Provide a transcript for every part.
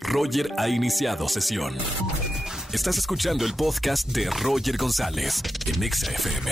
Roger ha iniciado sesión. Estás escuchando el podcast de Roger González en Exa FM.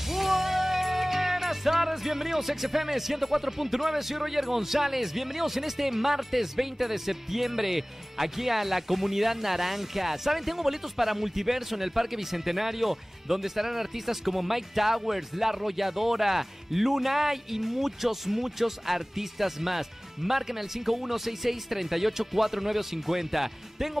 Buenas tardes, bienvenidos a XFM 104.9, soy Roger González, bienvenidos en este martes 20 de septiembre aquí a la comunidad naranja. Saben, tengo boletos para Multiverso en el Parque Bicentenario, donde estarán artistas como Mike Towers, La Arrolladora, Lunay y muchos, muchos artistas más. Márqueme al 5166-384950. Tengo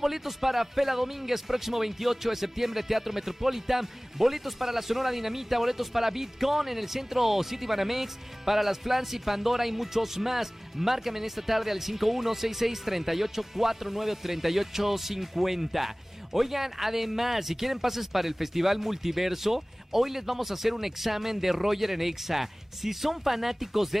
boletos para Fela Domínguez, próximo 28 de septiembre, Teatro Metropolitan. Boletos para la Sonora Dinamita, boletos para Bitcoin en el centro City Banamex, para las Flans y Pandora y muchos más. Márcame en esta tarde al 5166-3849-3850. Oigan, además, si quieren pases para el Festival Multiverso, hoy les vamos a hacer un examen de Roger en Exa. Si son fanáticos de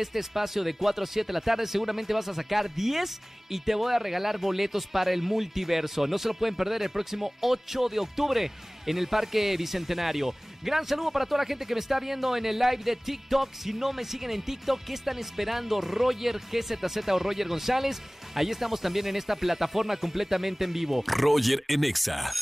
este espacio de 4 a 7 de la tarde, seguramente vas a sacar 10 y te voy a regalar boletos para el Multiverso. No se lo pueden perder el próximo 8 de octubre en el Parque Bicentenario. Gran saludo para toda la gente que me está viendo en el live de TikTok. Si no me siguen en TikTok, ¿qué están esperando? Roger GZZ o Roger González. Ahí estamos también en esta plataforma completamente en vivo. Roger en Exa.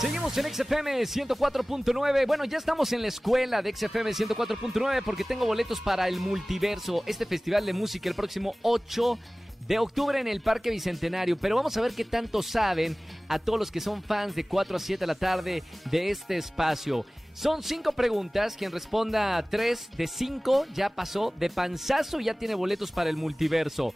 Seguimos en XFM 104.9. Bueno, ya estamos en la escuela de XFM 104.9 porque tengo boletos para el Multiverso, este festival de música el próximo 8 de octubre en el Parque Bicentenario. Pero vamos a ver qué tanto saben a todos los que son fans de 4 a 7 de la tarde de este espacio. Son cinco preguntas. Quien responda a tres de cinco ya pasó de panzazo y ya tiene boletos para el multiverso.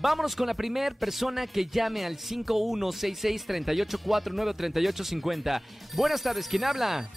Vámonos con la primera persona que llame al 5166-3849-3850. Buenas tardes, ¿quién habla?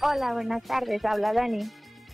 Hola, buenas tardes, habla Dani.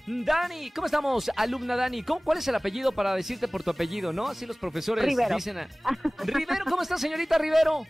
Dani, ¿cómo estamos? Alumna Dani, ¿Cómo, ¿cuál es el apellido para decirte por tu apellido, no? Así los profesores Rivero. dicen. a- Rivero, ¿cómo está, señorita Rivero?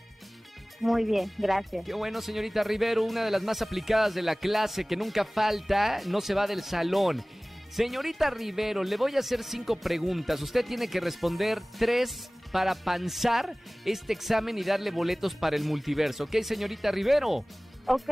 Muy bien, gracias. Qué bueno, señorita Rivero, una de las más aplicadas de la clase, que nunca falta, no se va del salón. Señorita Rivero, le voy a hacer cinco preguntas. Usted tiene que responder tres para panzar este examen y darle boletos para el multiverso. ¿Ok, señorita Rivero? ¿Ok?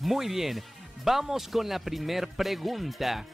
Muy bien. Vamos con la primer pregunta.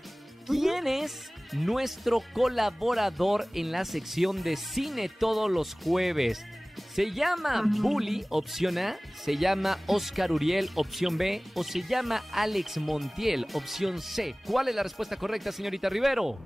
¿Quién es nuestro colaborador en la sección de cine todos los jueves? ¿Se llama. Bully, opción A? ¿Se llama Oscar Uriel, opción B? ¿O se llama Alex Montiel, opción C? ¿Cuál es la respuesta correcta, señorita Rivero?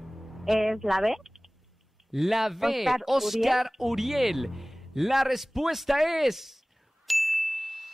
¿Es la B? La B, Oscar Oscar Uriel. La respuesta es.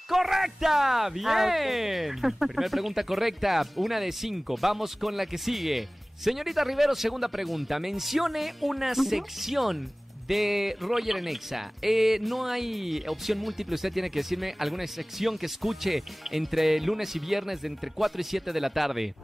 ¡Correcta! ¡Bien! Ah, Primera pregunta correcta, una de cinco. Vamos con la que sigue. Señorita Rivero, segunda pregunta. Mencione una sección de Roger en Exa. Eh, no hay opción múltiple, usted tiene que decirme alguna sección que escuche entre lunes y viernes de entre 4 y 7 de la tarde.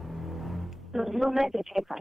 Los lunes de quejas.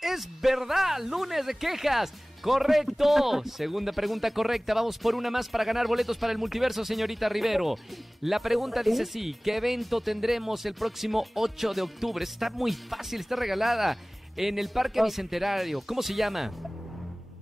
Es verdad, lunes de quejas. Correcto. Segunda pregunta correcta. Vamos por una más para ganar boletos para el multiverso, señorita Rivero. La pregunta dice así, ¿qué evento tendremos el próximo 8 de octubre? Está muy fácil, está regalada en el Parque. Bicentenario. ¿Cómo se llama?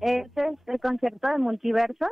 ¿Este es el concierto de multiverso?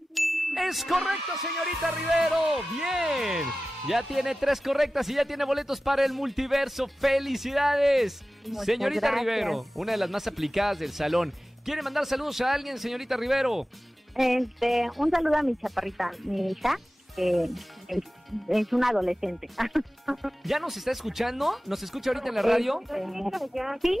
Es correcto, señorita Rivero. Bien. Ya tiene tres correctas y ya tiene boletos para el multiverso. ¡Felicidades! Muchas señorita gracias. Rivero, una de las más aplicadas del salón. ¿Quiere mandar saludos a alguien, señorita Rivero? Este, un saludo a mi chaparrita, mi hija, que es, es una adolescente. ¿Ya nos está escuchando? ¿Nos escucha ahorita en la radio? Este, sí,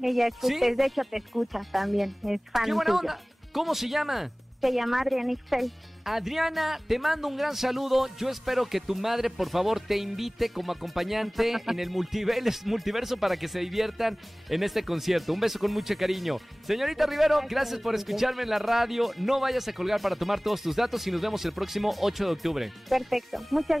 ella escucha, ¿Sí? de hecho te escucha también, es fan ¡Qué buena onda! ¿Cómo se llama? Se llama Adriana Ixel. Adriana, te mando un gran saludo. Yo espero que tu madre, por favor, te invite como acompañante en el multiverso para que se diviertan en este concierto. Un beso con mucho cariño. Señorita Rivero, gracias por escucharme en la radio. No vayas a colgar para tomar todos tus datos y nos vemos el próximo 8 de octubre. Perfecto, muchas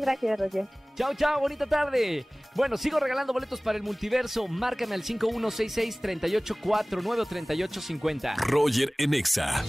gracias Roger. Chao, chao, bonita tarde. Bueno, sigo regalando boletos para el multiverso. Márcame al 5166-3849-3850. Roger en Exa.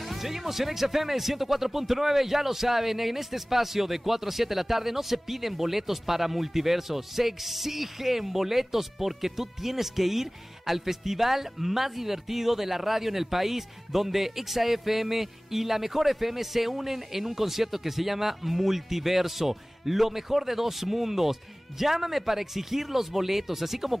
Seguimos en XFM 104.9, ya lo saben, en este espacio de 4 a 7 de la tarde no se piden boletos para multiverso, se exigen boletos porque tú tienes que ir al festival más divertido de la radio en el país, donde XFM y la Mejor FM se unen en un concierto que se llama Multiverso. lo mejor de dos mundos. Llámame para exigir los boletos, así como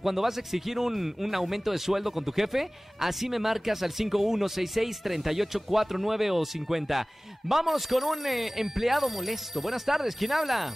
cuando vas a exigir un, un aumento de sueldo con tu jefe, así me marcas al 5166-3849 o 50. Vamos con un eh, empleado molesto. Buenas tardes, ¿quién habla?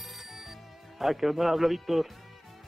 Ah, ¿qué onda? Habla Víctor.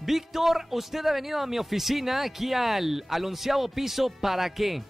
Víctor, usted ha venido a mi oficina aquí al, al onceavo piso, ¿para qué?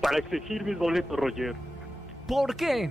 Para exigir mis boletos, Roger. ¿Por qué?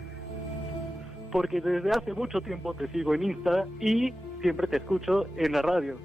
Porque desde hace mucho tiempo te sigo en Insta y siempre te escucho en la radio.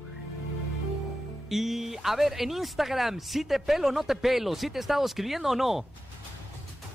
Y a ver, en Instagram, ¿sí te pelo o no te pelo? ¿Sí te he estado escribiendo o no?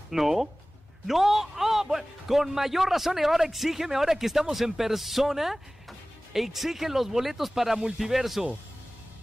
¿No? No, oh, bueno, con mayor razón y ahora exígeme, ahora que estamos en persona, exige los boletos para Multiverso.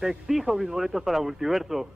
Te exijo mis boletos para Multiverso.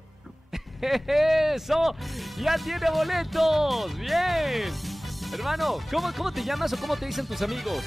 ¡Eso! ¡Ya tiene boletos! ¡Bien! Hermano, ¿cómo, ¿cómo te llamas o cómo te dicen tus amigos?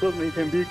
Todos me dicen Vic.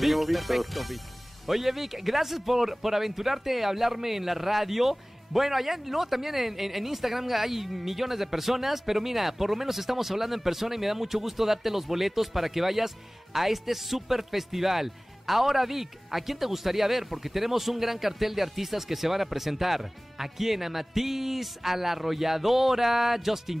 Llamo Vic, Víctor. perfecto, Vic. Oye, Vic, gracias por, por aventurarte a hablarme en la radio. Bueno, allá luego también en, en- en Instagram hay millones de personas, pero mira, por lo menos estamos hablando en persona y me da mucho gusto darte los boletos para que vayas a este super festival. Ahora, Vic, ¿a quién te gustaría ver? Porque tenemos un gran cartel de artistas que se van a presentar. ¿A quién? A Matiz, a La Arrolladora, Justin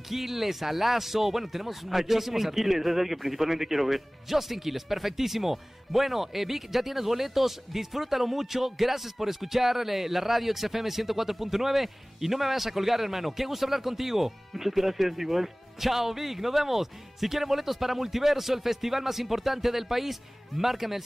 Quiles, a Lazo. Bueno, tenemos A muchísimos Justin. Quiles es el que principalmente quiero ver. Justin Quiles, perfectísimo. Bueno, eh, Vic, ya tienes boletos, disfrútalo mucho. Gracias por escuchar eh, la radio XFM 104.9 y no me vayas a colgar, hermano. Qué gusto hablar contigo. Muchas gracias, igual. Chao, Vic, nos vemos. Si quieren boletos para Multiverso, el festival más importante del país, márcame al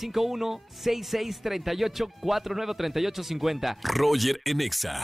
516638493850. Roger en Exa.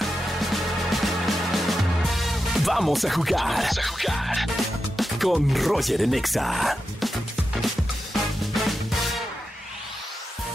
Vamos a jugar. Vamos a jugar. Con Roger en Exa.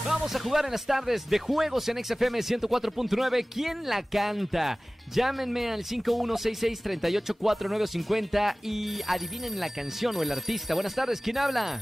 Vamos a jugar en las tardes de juegos en XFM 104.9. ¿Quién la canta? Llámenme al 5166384950 y adivinen la canción o el artista. Buenas tardes, ¿quién habla?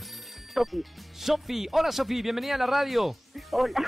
Sofi. Sofi. Hola, Sofi, bienvenida a la radio. Hola.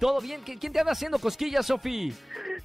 ¿Todo bien? ¿Qui- ¿Quién te anda haciendo cosquillas, Sofi?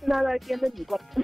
Nada, aquí ando en mi cuarto.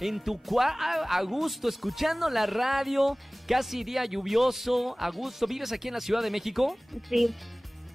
En tu cuarto, a gusto, escuchando la radio, casi día lluvioso, a gusto. ¿Vives aquí en la Ciudad de México? Sí.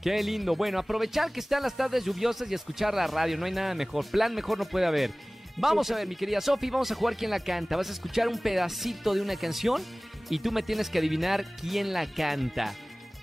Qué lindo. Bueno, aprovechar que están las tardes lluviosas y escuchar la radio. No hay nada mejor. Plan mejor no puede haber. Vamos a ver, mi querida Sofi, vamos a jugar quién la canta. Vas a escuchar un pedacito de una canción y tú me tienes que adivinar quién la canta.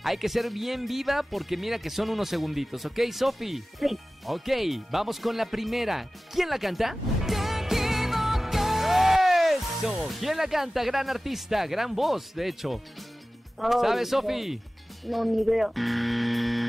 Hay que ser bien viva porque mira que son unos segunditos, ¿ok, Sofi? Sí. Ok, vamos con la primera. ¿Quién la canta? ¡Eso! ¿Quién la canta? Gran artista, gran voz, de hecho. Ay, ¿Sabes, Sofi? No, ni idea.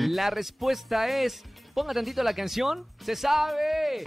La respuesta es. Ponga tantito la canción. ¡Se sabe!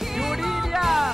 ¡Yuridia!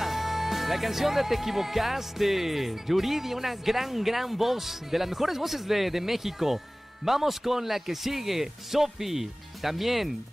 La canción de Te equivocaste. Yuridia, una gran, gran voz. De las mejores voces de, de México. Vamos con la que sigue. Sofi. También.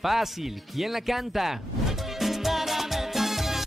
Fácil. ¿Quién la canta?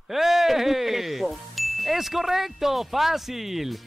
¡Eh! Crespo. Es correcto, fácil.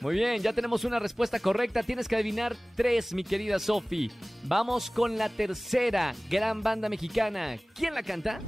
Muy bien, ya tenemos una respuesta correcta. Tienes que adivinar tres, mi querida Sofi. Vamos con la tercera gran banda mexicana. ¿Quién la canta?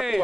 ¡Ey!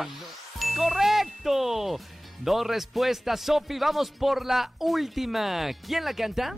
¡Correcto! Dos respuestas, Sofi. Vamos por la última. ¿Quién la canta?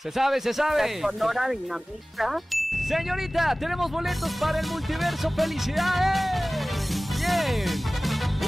Se sabe, se sabe. La Sonora Dinamita. Señorita, tenemos boletos para el multiverso. ¡Felicidades! Bien.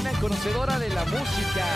Una conocedora de la música.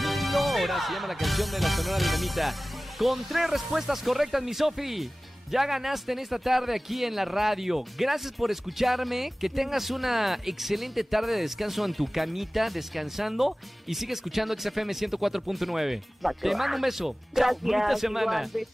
Mil horas se llama la canción de la Sonora Dinamita. Con tres respuestas correctas, mi Sofi. Ya ganaste en esta tarde aquí en la radio. Gracias por escucharme. Que tengas una excelente tarde de descanso en tu camita, descansando. Y sigue escuchando XFM 104.9. Va que Te mando un beso. Chao, Gracias. bonita semana. igual.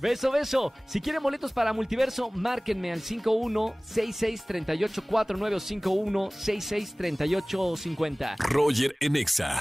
Beso, beso. Si quieren boletos para Multiverso, márquenme al 51663849 o 51663850. Roger en Exa.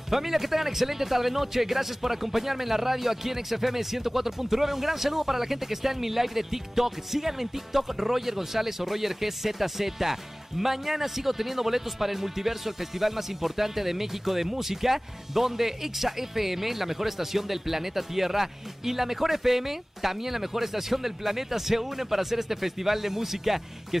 Familia, que tengan excelente tarde-noche. Gracias por acompañarme en la radio aquí en XFM 104.9. Un gran saludo para la gente que está en mi live de TikTok. Síganme en TikTok, Roger González o Roger GZZ. Mañana sigo teniendo boletos para el Multiverso, el festival más importante de México de música, donde Exa FM, la mejor estación del planeta Tierra, y la mejor FM, también la mejor estación del planeta, se unen para hacer este festival de música que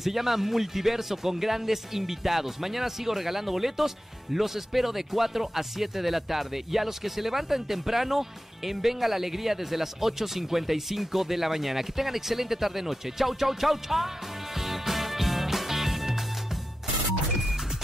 se llama Multiverso con grandes invitados. Mañana sigo regalando boletos, los espero de 4 a 7 de la tarde. Y a los que se levantan temprano, en Venga la Alegría desde las 8.55 de la mañana. Que tengan excelente tarde-noche. Chau, chau, chau, chau.